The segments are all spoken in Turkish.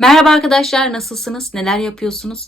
Merhaba arkadaşlar, nasılsınız? Neler yapıyorsunuz?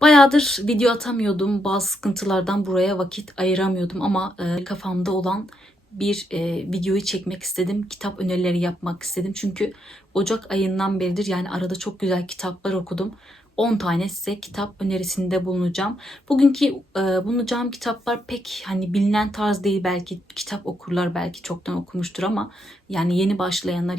Bayağıdır video atamıyordum. Bazı sıkıntılardan buraya vakit ayıramıyordum ama e, kafamda olan bir e, videoyu çekmek istedim. Kitap önerileri yapmak istedim. Çünkü Ocak ayından beridir yani arada çok güzel kitaplar okudum. 10 tane size kitap önerisinde bulunacağım. Bugünkü e, bulunacağım kitaplar pek hani bilinen tarz değil belki kitap okurlar belki çoktan okumuştur ama yani yeni başlayanlar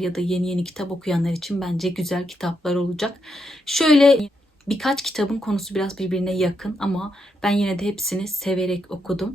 ya da yeni yeni kitap okuyanlar için bence güzel kitaplar olacak. Şöyle birkaç kitabın konusu biraz birbirine yakın ama ben yine de hepsini severek okudum.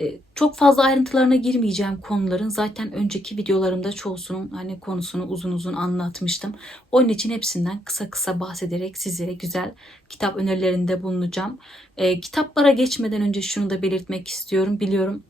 E, Çok fazla ayrıntılarına girmeyeceğim konuların. Zaten önceki videolarımda çoğusunun hani konusunu uzun uzun anlatmıştım. Onun için hepsinden kısa kısa bahsederek sizlere güzel kitap önerilerinde bulunacağım. E, kitaplara geçmeden önce şunu da belirtmek istiyorum. Biliyorum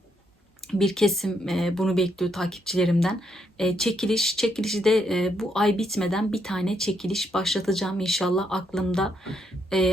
bir kesim e, bunu bekliyor takipçilerimden. E, çekiliş, çekilişi de bu ay bitmeden bir tane çekiliş başlatacağım inşallah aklımda.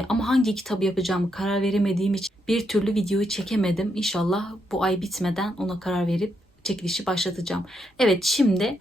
Ama hangi kitabı yapacağımı karar veremediğim için bir türlü videoyu çekemedim. İnşallah bu ay bitmeden ona karar verip çekilişi başlatacağım. Evet şimdi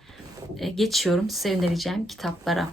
e, geçiyorum size önereceğim kitaplara.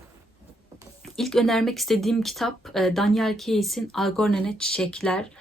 İlk önermek istediğim kitap e, Daniel Keyes'in Algornene Çiçekler.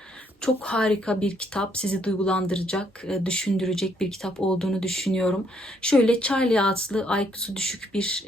Çok harika bir kitap, sizi duygulandıracak, e, düşündürecek bir kitap olduğunu düşünüyorum. Şöyle Charlie adlı IQ'su düşük bir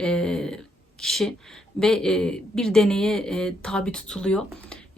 kişi ve bir deneye tabi tutuluyor.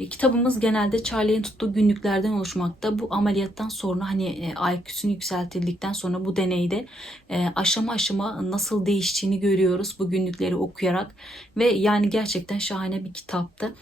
E, Kitabımız genelde Charlie'nin tuttuğu günlüklerden oluşmakta. Bu ameliyattan sonra hani e, IQ'sunu yükseltildikten sonra bu deneyde e, aşama aşama nasıl değiştiğini görüyoruz bu günlükleri okuyarak. Ve yani gerçekten şahane bir kitaptı.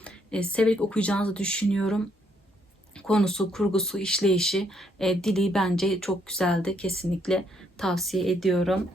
Severek okuyacağınızı düşünüyorum konusu, kurgusu, işleyişi, dili bence çok güzeldi. Kesinlikle tavsiye ediyorum.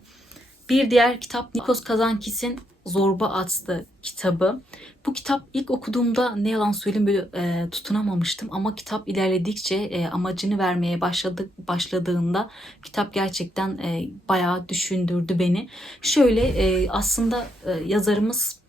Bir diğer kitap Nikos Kazankis'in Zorba Atlı kitabı. Bu kitap ilk okuduğumda ne yalan söyleyeyim böyle e, tutunamamıştım ama kitap ilerledikçe e, amacını vermeye başladı başladığında kitap gerçekten e, bayağı düşündürdü beni. Şöyle e, aslında e, yazarımız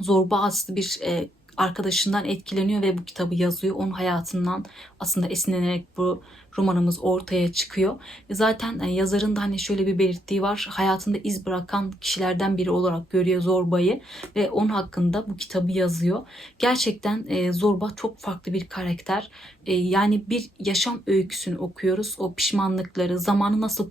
zorba aslı bir e, arkadaşından etkileniyor ve bu kitabı yazıyor. Onun hayatından aslında esinlenerek bu romanımız ortaya çıkıyor. E, Zaten e, yazarın da hani şöyle bir belirttiği var. Hayatında iz bırakan kişilerden biri olarak görüyor Zorba'yı ve onun hakkında bu kitabı yazıyor. Gerçekten e, Zorba çok farklı bir karakter. Yani bir yaşam öyküsünü okuyoruz. O pişmanlıkları, zamanı nasıl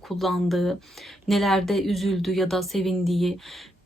kullandığı, nelerde üzüldüğü ya da sevindiği,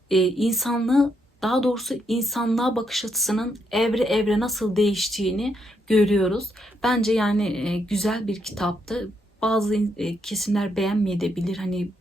insanlığı daha doğrusu insanlığa bakış açısının evre evre nasıl değiştiğini görüyoruz. Bence yani e, güzel bir kitaptı. Bazı e, kesimler beğenmeyebilir. Hani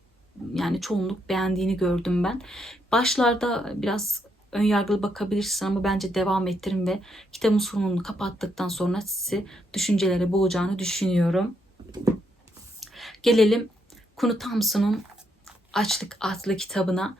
yani çoğunluk beğendiğini gördüm ben. Başlarda biraz ön yargılı bakabilirsin ama bence devam ettirin ve kitabın sonunu kapattıktan sonra sizi düşüncelere boğacağını düşünüyorum. Gelelim Kunu Thompson'un Açlık adlı kitabına.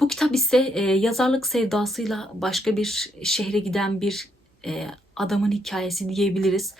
Bu kitap ise e, yazarlık sevdasıyla başka bir şehre giden bir e, adamın hikayesi diyebiliriz.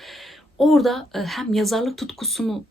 Orada e, hem yazarlık tutkusunu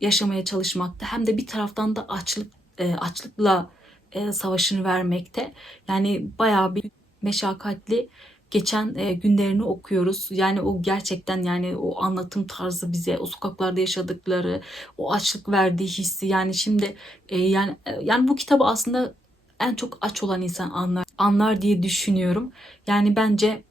yaşamaya çalışmakta hem de bir taraftan da açlık e, açlıkla e, savaşını vermekte. Yani bayağı bir meşakkatli geçen e, günlerini okuyoruz. Yani o gerçekten yani o anlatım tarzı bize o sokaklarda yaşadıkları, o açlık verdiği hissi yani şimdi e, yani e, yani bu kitabı aslında en çok aç olan insan anlar anlar diye düşünüyorum. Yani bence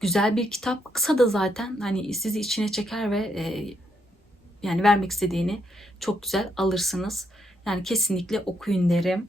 güzel bir kitap. Kısa da zaten hani sizi içine çeker ve e, yani vermek istediğini çok güzel alırsınız. Yani kesinlikle okuyun derim.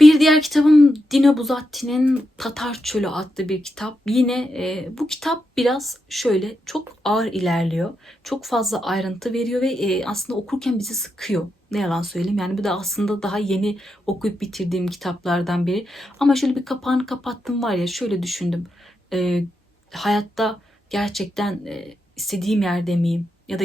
Bir diğer kitabım Dino Buzzatti'nin Tatar Çölü adlı bir kitap. Yine e, bu kitap biraz şöyle çok ağır ilerliyor. Çok fazla ayrıntı veriyor ve e, aslında okurken bizi sıkıyor. Ne yalan söyleyeyim. Yani bu da aslında daha yeni okuyup bitirdiğim kitaplardan biri. Ama şöyle bir kapağını kapattım var ya şöyle düşündüm. E, hayatta gerçekten e, istediğim yerde miyim? Ya da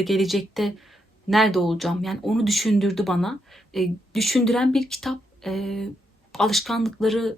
gelecekte nerede olacağım? Yani onu düşündürdü bana. E, düşündüren bir kitap. E, alışkanlıkları,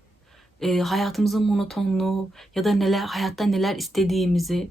e, hayatımızın monotonluğu ya da neler hayatta neler istediğimizi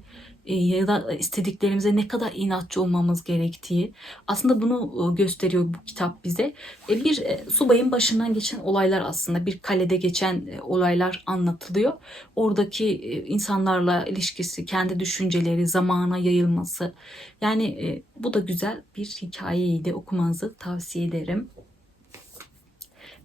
ya da istediklerimize ne kadar inatçı olmamız gerektiği aslında bunu e, gösteriyor bu kitap bize. E, bir e, subayın başından geçen olaylar aslında bir kalede geçen e, olaylar anlatılıyor. Oradaki e, insanlarla ilişkisi, kendi düşünceleri, zamana yayılması. Yani e, bu da güzel bir hikayeydi. Okumanızı tavsiye ederim.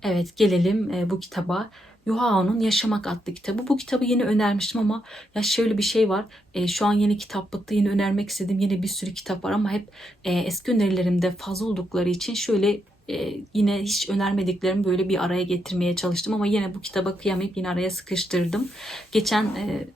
Evet gelelim e, bu kitaba. Yuhao'nun Yaşamak adlı kitabı. Bu kitabı yeni önermiştim ama ya şöyle bir şey var. E, şu an yeni kitap bitti. Yeni önermek istediğim yine bir sürü kitap var ama hep e, eski önerilerimde fazla oldukları için şöyle e, yine hiç önermediklerimi böyle bir araya getirmeye çalıştım ama yine bu kitaba kıyamayıp yine araya sıkıştırdım. Geçen e,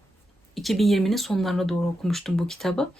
2020'nin sonlarına doğru okumuştum bu kitabı.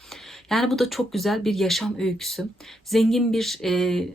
Yani bu da çok güzel bir yaşam öyküsü. Zengin bir e,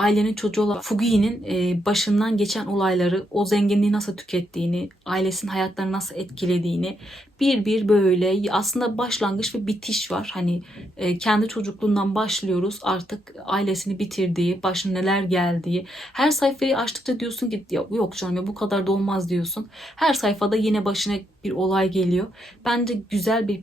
ailenin çocuğu olan Fugi'nin e, başından geçen olayları, o zenginliği nasıl tükettiğini, ailesinin hayatlarını nasıl etkilediğini bir bir böyle aslında başlangıç ve bitiş var. Hani e, kendi çocukluğundan başlıyoruz artık ailesini bitirdiği, başına neler geldiği. Her sayfayı açtıkça diyorsun ki "Ya yok canım ya bu kadar da olmaz diyorsun. Her sayfada yine başına bir olay geliyor. Bence güzel bir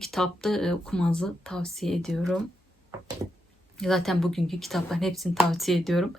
kitaptı. E, okumanızı tavsiye ediyorum. Zaten bugünkü kitapların hepsini tavsiye ediyorum.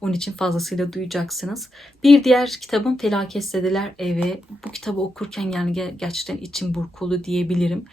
Onun için fazlasıyla duyacaksınız. Bir diğer kitabım Felaketzedeler Evi. Bu kitabı okurken yani ger- gerçekten içim burkulu diyebilirim.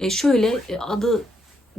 E, şöyle e, adı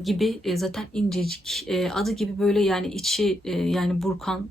gibi e, zaten incecik e, adı gibi böyle yani içi yani burkan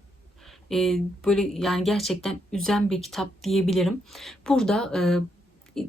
böyle yani gerçekten üzen bir kitap diyebilirim. Burada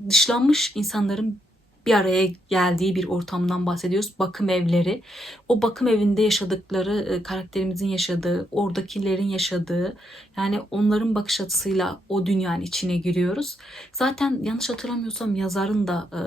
dışlanmış insanların bir araya geldiği bir ortamdan bahsediyoruz. Bakım evleri. O bakım evinde yaşadıkları, e, karakterimizin yaşadığı, oradakilerin yaşadığı, yani onların bakış açısıyla o dünyanın içine giriyoruz. Zaten yanlış hatırlamıyorsam yazarın da e,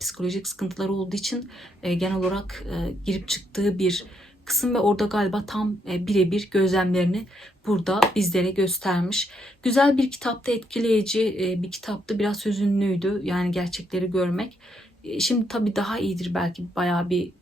psikolojik sıkıntıları olduğu için e, genel olarak girip çıktığı bir kısım ve orada galiba tam e, birebir gözlemlerini burada bizlere göstermiş. Güzel bir kitaptı, etkileyici e, bir kitaptı. Biraz hüzünlüydü yani gerçekleri görmek. E, şimdi tabii daha iyidir belki bayağı bir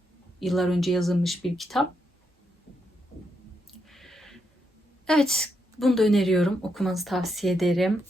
yıllar önce yazılmış bir kitap. Evet, bunu da öneriyorum. Okumanızı tavsiye ederim.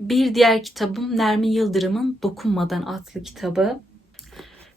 Bir diğer kitabım Nermin Yıldırım'ın Dokunmadan adlı kitabı.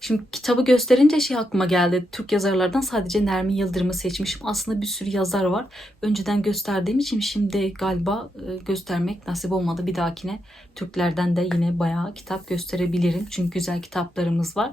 Şimdi kitabı gösterince şey aklıma geldi. Türk yazarlardan sadece Nermin Yıldırım'ı seçmişim. Aslında bir sürü yazar var. Önceden gösterdiğim için şimdi galiba e, göstermek nasip olmadı. Bir dahakine Türklerden de yine bayağı kitap gösterebilirim. Çünkü güzel kitaplarımız var.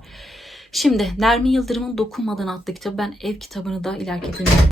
Şimdi Nermin Yıldırım'ın Dokunmadan adlı kitabı ben ev kitabını da ileriki günler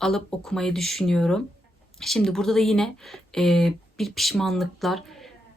alıp okumayı düşünüyorum. Şimdi burada da yine e, bir pişmanlıklar,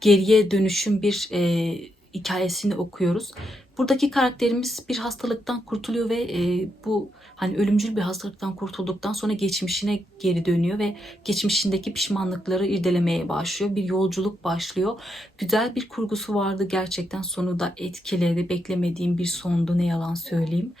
geriye dönüşüm bir e, hikayesini okuyoruz. Buradaki karakterimiz bir hastalıktan kurtuluyor ve e, bu hani ölümcül bir hastalıktan kurtulduktan sonra geçmişine geri dönüyor ve geçmişindeki pişmanlıkları irdelemeye başlıyor. Bir yolculuk başlıyor. Güzel bir kurgusu vardı gerçekten sonu da etkiledi. Beklemediğim bir sondu ne yalan söyleyeyim.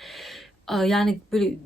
Yani böyle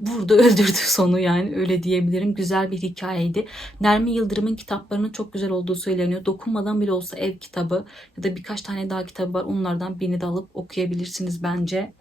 vurdu öldürdü sonu yani öyle diyebilirim. Güzel bir hikayeydi. Nermin Yıldırım'ın kitaplarının çok güzel olduğu söyleniyor. Dokunmadan bile olsa ev kitabı ya da birkaç tane daha kitabı var. Onlardan birini de alıp okuyabilirsiniz bence.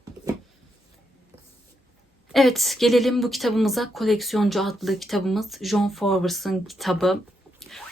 Evet gelelim bu kitabımıza. Koleksiyoncu adlı kitabımız John Forwers'ın kitabı.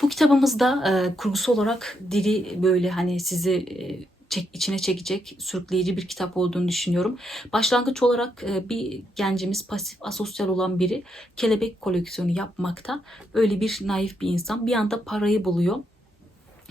Bu kitabımızda e, kurgusu olarak dili böyle hani sizi e, çek, içine çekecek, sürükleyici bir kitap olduğunu düşünüyorum. Başlangıç olarak e, bir gencimiz pasif asosyal olan biri kelebek koleksiyonu yapmakta. Öyle bir naif bir insan. Bir anda parayı buluyor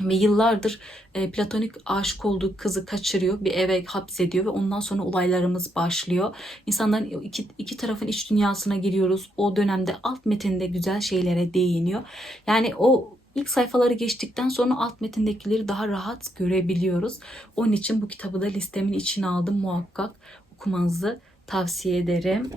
ve yıllardır e, platonik aşık olduğu kızı kaçırıyor, bir eve hapsediyor ve ondan sonra olaylarımız başlıyor. İnsanların iki, iki tarafın iç dünyasına giriyoruz. O dönemde alt metinde güzel şeylere değiniyor. Yani o İlk sayfaları geçtikten sonra alt metindekileri daha rahat görebiliyoruz. Onun için bu kitabı da listemin içine aldım muhakkak okumanızı tavsiye ederim.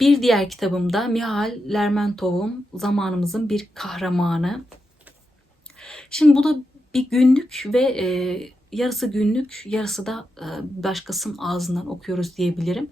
Bir diğer kitabım da Mihail Lermontov'un Zamanımızın Bir Kahramanı. Şimdi bu da bir günlük ve e, yarısı günlük, yarısı da e, başkasının ağzından okuyoruz diyebilirim.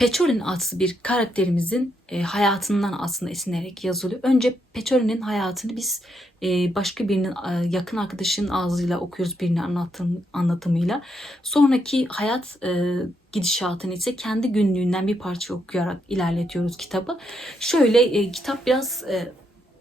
Pechorin adlı bir karakterimizin e, hayatından aslında esinlenerek yazılıyor. Önce Pechorin'in hayatını biz e, başka birinin e, yakın arkadaşının ağzıyla okuyoruz birinin anlatım, anlatımıyla. Sonraki hayat e, gidişatını ise kendi günlüğünden bir parça okuyarak ilerletiyoruz kitabı. Şöyle e, kitap biraz e,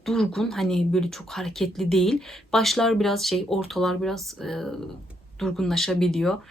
durgun hani böyle çok hareketli değil. Başlar biraz şey ortalar biraz e, durgunlaşabiliyor.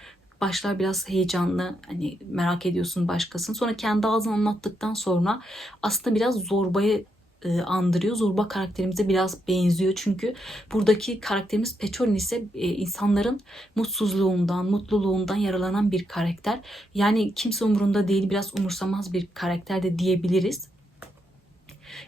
Başlar biraz heyecanlı hani merak ediyorsun başkasını. Sonra kendi ağzını anlattıktan sonra aslında biraz zorbayı e, andırıyor. Zorba karakterimize biraz benziyor. Çünkü buradaki karakterimiz Pechorin ise e, insanların mutsuzluğundan, mutluluğundan yaralanan bir karakter. Yani kimse umurunda değil, biraz umursamaz bir karakter de diyebiliriz.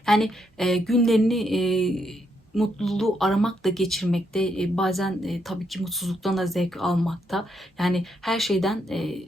Yani e, günlerini mutluluğu aramakla geçirmekte, e, bazen e, tabii ki mutsuzluktan da zevk almakta. Yani her şeyden e,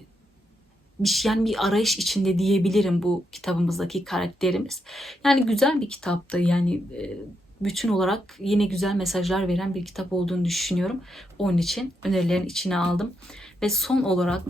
bir yani bir arayış içinde diyebilirim bu kitabımızdaki karakterimiz. Yani güzel bir kitaptı. Yani e, bütün olarak yine güzel mesajlar veren bir kitap olduğunu düşünüyorum. Onun için önerilerin içine aldım. Ve son olarak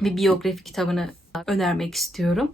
bir biyografi kitabını önermek istiyorum.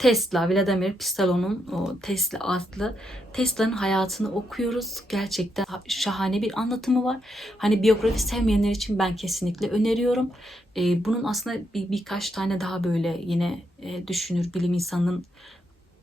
Tesla, Vladimir Pistalon'un Tesla adlı Tesla'nın hayatını okuyoruz. Gerçekten şahane bir anlatımı var. Hani biyografi sevmeyenler için ben kesinlikle öneriyorum. Ee, bunun aslında bir, birkaç tane daha böyle yine e, düşünür bilim insanının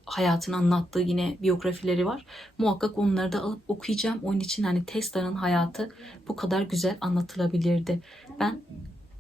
hayatını anlattığı yine biyografileri var. Muhakkak onları da alıp okuyacağım. Onun için hani Tesla'nın hayatı bu kadar güzel anlatılabilirdi. Ben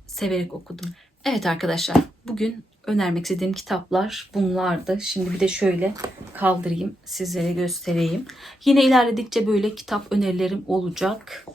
severek okudum. Evet arkadaşlar bugün önermek istediğim kitaplar bunlardı. Şimdi bir de şöyle kaldırayım sizlere göstereyim. Yine ilerledikçe böyle kitap önerilerim olacak.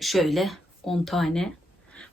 Şöyle 10 tane.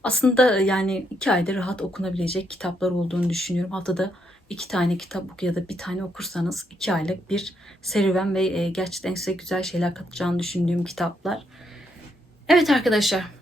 Aslında yani iki ayda rahat okunabilecek kitaplar olduğunu düşünüyorum. Haftada iki tane kitap ya da bir tane okursanız iki aylık bir serüven ve e, gerçekten size güzel şeyler katacağını düşündüğüm kitaplar. Evet arkadaşlar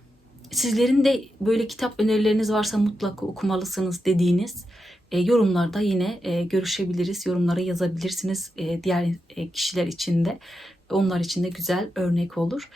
sizlerin de böyle kitap önerileriniz varsa mutlaka okumalısınız dediğiniz e, yorumlarda yine e, görüşebiliriz. Yorumlara yazabilirsiniz e, diğer e, kişiler için de. Onlar için de güzel örnek olur.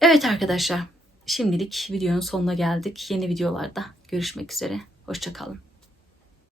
Evet arkadaşlar şimdilik videonun sonuna geldik. Yeni videolarda görüşmek üzere. Hoşçakalın.